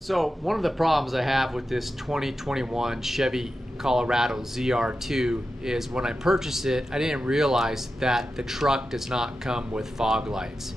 So one of the problems I have with this 2021 Chevy Colorado ZR2 is when I purchased it, I didn't realize that the truck does not come with fog lights.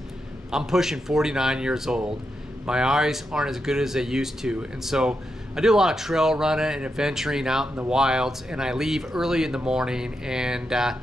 I'm pushing 49 years old. My eyes aren't as good as they used to, and so I do a lot of trail running and adventuring out in the wilds, and I leave early in the morning. And uh,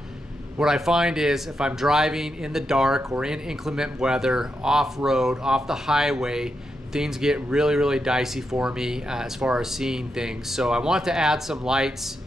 what I find is if I'm driving in the dark or in inclement weather, off road, off the highway, things get really, really dicey for me uh, as far as seeing things. So I want to add some lights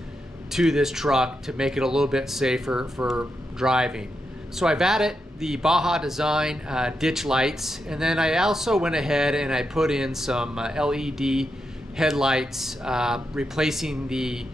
to this truck to make it a little bit safer for driving. So I've added the Baja Design uh, ditch lights and then I also went ahead and I put in some uh, LED headlights uh, replacing the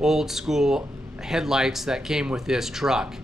old school headlights that came with this truck.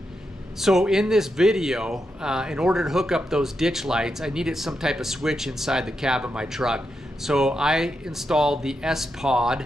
So in this video, uh, in order to hook up those ditch lights, I needed some type of switch inside the cab of my truck. So I installed the S-Pod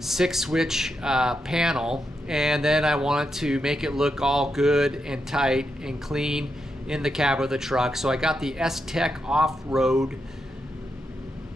six switch uh, panel and then I wanted to make it look all good and tight and clean in the cab of the truck. So I got the S-Tech off-road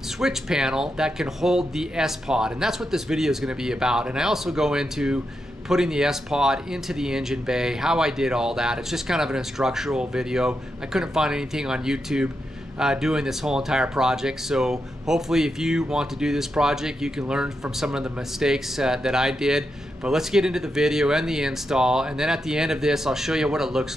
switch panel that can hold the S-Pod and that's what this video is going to be about. And I also go into putting the S-Pod into the engine bay, how I did all that. It's just kind of an instructional video. I couldn't find anything on YouTube uh, doing this whole entire project. So hopefully if you want to do this project, you can learn from some of the mistakes uh, that I did. But let's get into the video and the install. And then at the end of this, I'll show you what it looks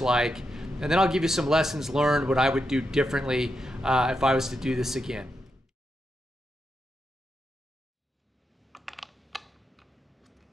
like. And then I'll give you some lessons learned, what I would do differently uh, if I was to do this again.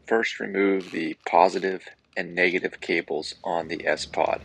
First remove the positive and negative cables on the S-Pod.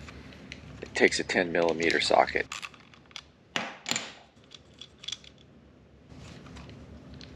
It takes a 10 millimeter socket.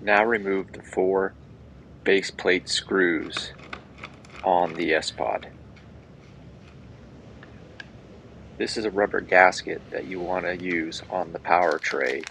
Now remove the four base plate screws on the S-Pod. This is a rubber gasket that you want to use on the power tray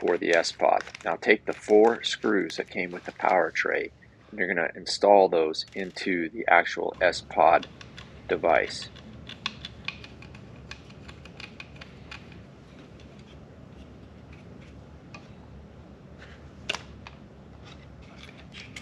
for the S-Pod. Now take the four screws that came with the power tray you're going to install those into the actual S-Pod device.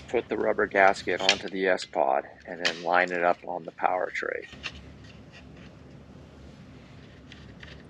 Put the rubber gasket onto the S-Pod and then line it up on the power tray.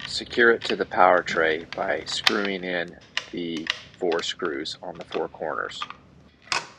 Secure it to the power tray by screwing in the four screws on the four corners.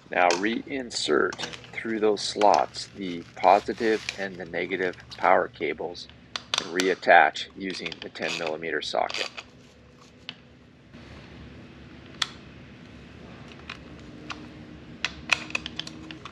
Now reinsert through those slots the positive and the negative power cables and reattach using the 10 millimeter socket.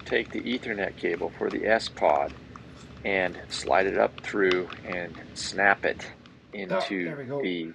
Take the Ethernet cable for the S-Pod and slide it up through and snap it into oh, the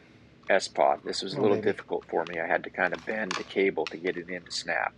S-Pod. This was a little difficult for me. I had to kind of bend the cable to get it in to snap.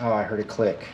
Oh, I heard a click.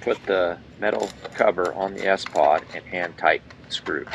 Put the metal cover on the S-Pod and hand tighten the screw.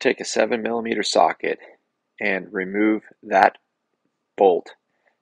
Take a 7 millimeter socket and remove that bolt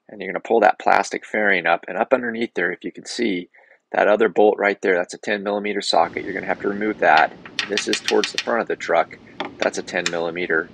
and you're going to pull that plastic fairing up and up underneath there if you can see that other bolt right there that's a 10 millimeter socket you're going to have to remove that this is towards the front of the truck that's a 10 millimeter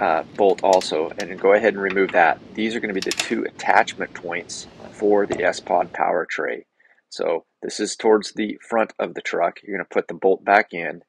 uh, bolt also and go ahead and remove that. These are going to be the two attachment points for the S-Pod power tray. So this is towards the front of the truck. You're going to put the bolt back in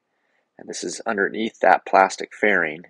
and this is underneath that plastic fairing.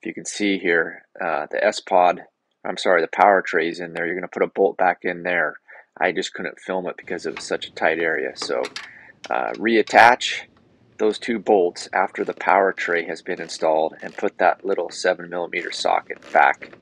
If you can see here, uh, the S-Pod, I'm sorry, the power tray is in there. You're going to put a bolt back in there. I just couldn't film it because it was such a tight area. So uh, reattach those two bolts after the power tray has been installed and put that little 7 millimeter socket back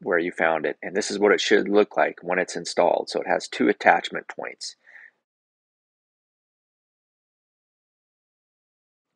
where you found it. And this is what it should look like when it's installed. So it has two attachment points.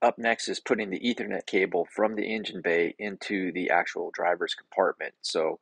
Up next is putting the Ethernet cable from the engine bay into the actual driver's compartment. So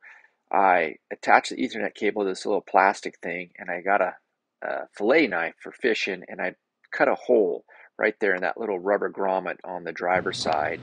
I attached the Ethernet cable to this little plastic thing and I got a, a fillet knife for fishing and I cut a hole right there in that little rubber grommet on the driver's side.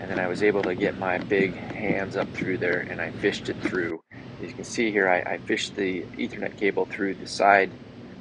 And then I was able to get my big hands up through there and I fished it through. As you can see here, I, I fished the Ethernet cable through the side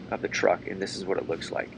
of the truck, and this is what it looks like.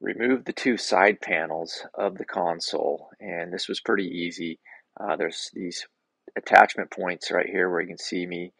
Remove the two side panels of the console, and this was pretty easy. Uh, there's these attachment points right here where you can see me.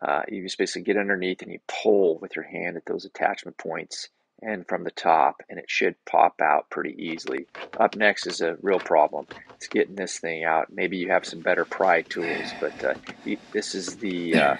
Uh, you just basically get underneath and you pull with your hand at those attachment points and from the top, and it should pop out pretty easily. Up next is a real problem. It's getting this thing out. Maybe you have some better pry tools, but uh, this is the uh,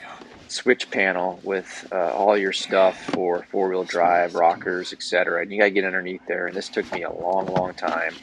switch panel with uh, all your stuff for four-wheel drive, rockers, etc. And you gotta get underneath there. And this took me a long, long time.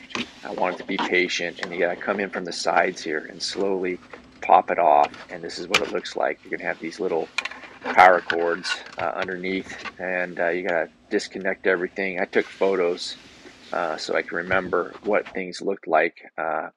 I wanted to be patient, and you gotta come in from the sides here and slowly pop it off. And this is what it looks like. You're gonna have these little power cords uh, underneath, and uh, you gotta disconnect everything. I took photos uh, so I can remember what things looked like. Uh,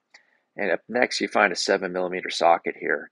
and up next, you find a seven millimeter socket here.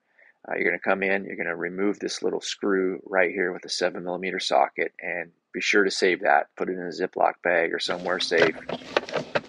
Uh, you're going to come in, you're going to remove this little screw right here with a 7 millimeter socket and be sure to save that. Put it in a Ziploc bag or somewhere safe.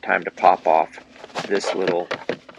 Time to pop off this little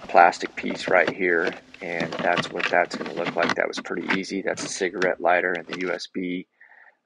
plastic piece right here and that's what that's going to look like. That was pretty easy. That's a cigarette lighter and the USB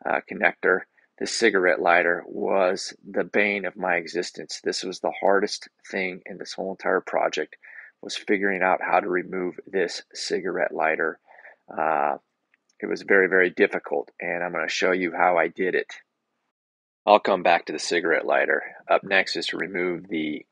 uh, connector. The cigarette lighter was the bane of my existence. This was the hardest thing in this whole entire project was figuring out how to remove this cigarette lighter. Uh, it was very, very difficult, and I'm going to show you how I did it. I'll come back to the cigarette lighter. Up next is to remove the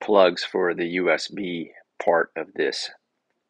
plugs for the USB part of this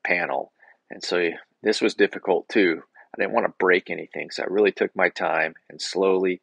panel. And so this was difficult too. I didn't want to break anything, so I really took my time and slowly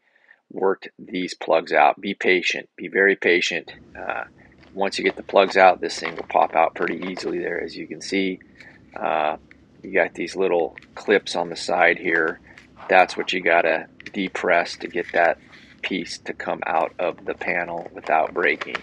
worked these plugs out. Be patient, be very patient. Uh, once you get the plugs out, this thing will pop out pretty easily there, as you can see. Uh, you got these little clips on the side here. That's what you gotta depress to get that piece to come out of the panel without breaking.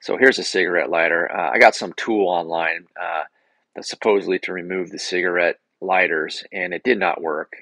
So here's a cigarette lighter. Uh, I got some tool online uh, supposedly to remove the cigarette lighters, and it did not work.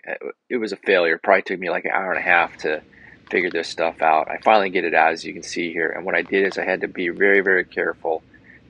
It was a failure. It probably took me like an hour and a half to figure this stuff out. I finally get it out as you can see here. And what I did is I had to be very, very careful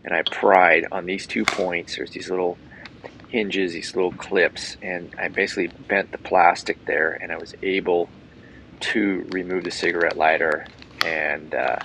and I pried on these two points. There's these little hinges, these little clips, and I basically bent the plastic there and I was able to remove the cigarette lighter and uh,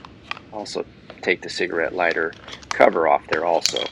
also take the cigarette lighter cover off there also.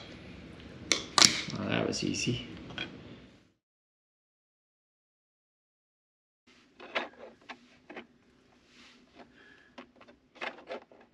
Was easy.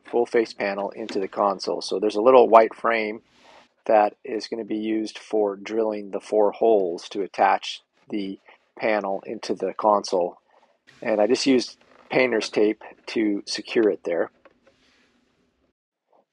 full face panel into the console. So there's a little white frame that is going to be used for drilling the four holes to attach the panel into the console. And I just used painter's tape to secure it there.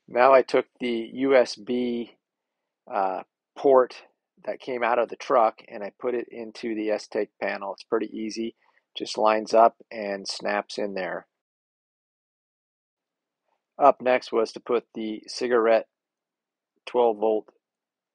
Now I took the USB uh, port that came out of the truck and I put it into the S-Take panel. It's pretty easy, just lines up and snaps in there. Up next was to put the cigarette 12 volt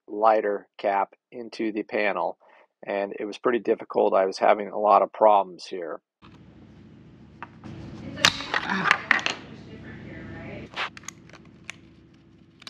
lighter cap into the panel and it was pretty difficult. I was having a lot of problems here.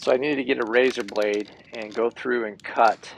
So I needed to get a razor blade and go through and cut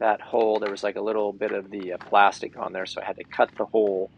that hole. There was like a little bit of the uh, plastic on there, so I had to cut the hole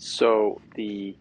so the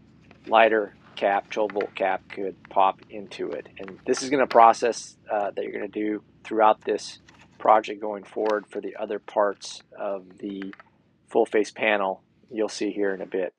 lighter cap, 12 volt cap could pop into it. And this is going to process uh, that you're going to do throughout this project going forward for the other parts of the full face panel you'll see here in a bit.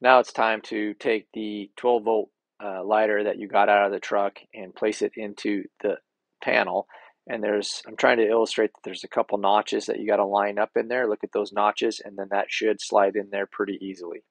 Now it's time to take the 12 volt uh, lighter that you got out of the truck and place it into the panel. And there's, I'm trying to illustrate that there's a couple notches that you got to line up in there. Look at those notches, and then that should slide in there pretty easily.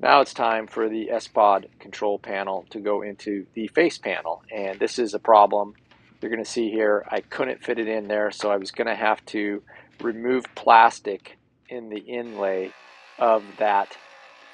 Now it's time for the S-Pod control panel to go into the face panel. And this is a problem you're going to see here. I couldn't fit it in there, so I was going to have to remove plastic in the inlay of that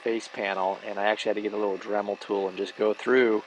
face panel. And I actually had to get a little Dremel tool and just go through.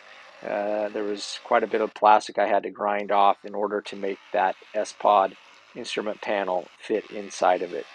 Uh, there was quite a bit of plastic I had to grind off in order to make that S-Pod instrument panel fit inside of it.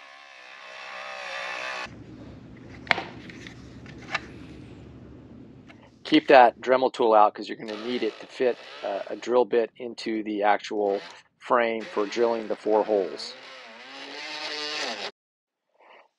keep that Dremel tool out because you're going to need it to fit uh, a drill bit into the actual frame for drilling the four holes.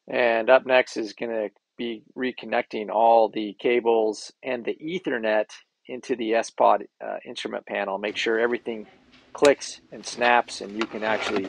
And up next is going to be reconnecting all the cables and the Ethernet into the S-Pod uh, instrument panel. Make sure everything clicks and snaps and you can actually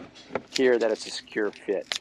hear that it's a secure fit.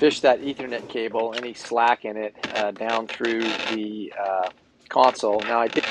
fish that Ethernet cable, any slack in it, uh, down through the uh, console. Now I did.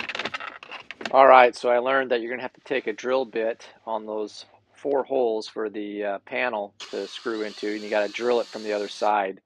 All right, so I learned that you're going to have to take a drill bit on those four holes for the uh, panel to screw into, and you got to drill it from the other side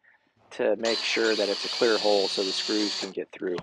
to make sure that it's a clear hole so the screws can get through.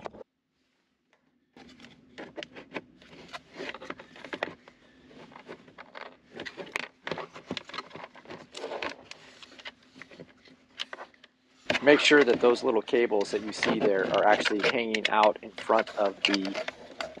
make sure that those little cables that you see there are actually hanging out in front of the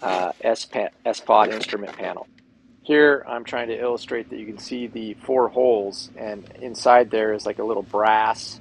uh, S-Pod instrument panel. Here I'm trying to illustrate that you can see the four holes and inside there is like a little brass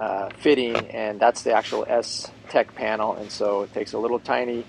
uh, fitting and that's the actual S-Tech panel and so it takes a little tiny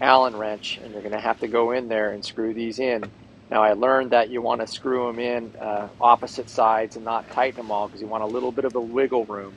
Allen wrench and you're going to have to go in there and screw these in. Now I learned that you want to screw them in uh, opposite sides and not tighten them all because you want a little bit of a wiggle room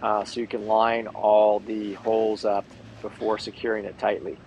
uh, so you can line all the holes up before securing it tightly.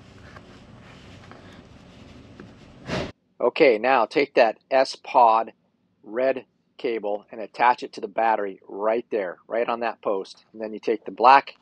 Okay, now take that S-Pod red cable and attach it to the battery right there, right on that post. And then you take the black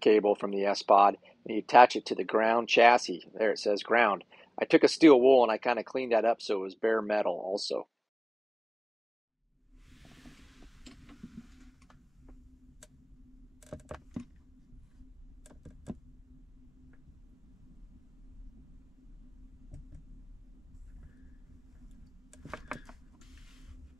cable from the S-Pod and you attach it to the ground chassis. There it says ground. I took a steel wool and I kind of cleaned that up so it was bare metal also.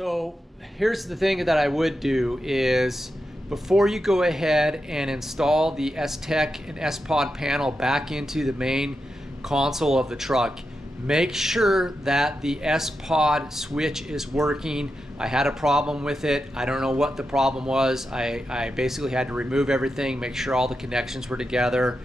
So here's the thing that I would do is before you go ahead and install the S-Tech and S-Pod panel back into the main console of the truck, make sure that the S-Pod switch is working. I had a problem with it. I don't know what the problem was. I, I basically had to remove everything, make sure all the connections were together,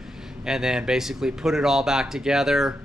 and then basically put it all back together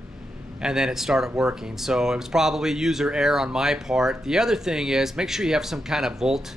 and then it started working. So it was probably user error on my part. The other thing is make sure you have some kind of volt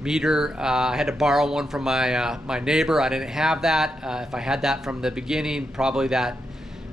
meter. Uh, I had to borrow one from my uh, my neighbor. I didn't have that. Uh, if I had that from the beginning, probably that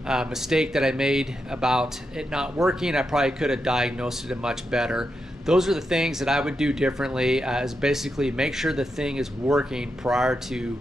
uh, mistake that I made about it not working, I probably could have diagnosed it much better. Those are the things that I would do differently. Uh, is basically make sure the thing is working prior to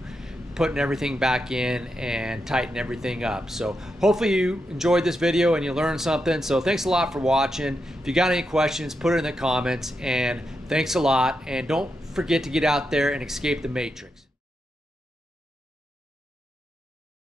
putting everything back in and tighten everything up. So hopefully you enjoyed this video and you learned something. So thanks a lot for watching. If you got any questions, put it in the comments and thanks a lot. And don't forget to get out there and escape the matrix.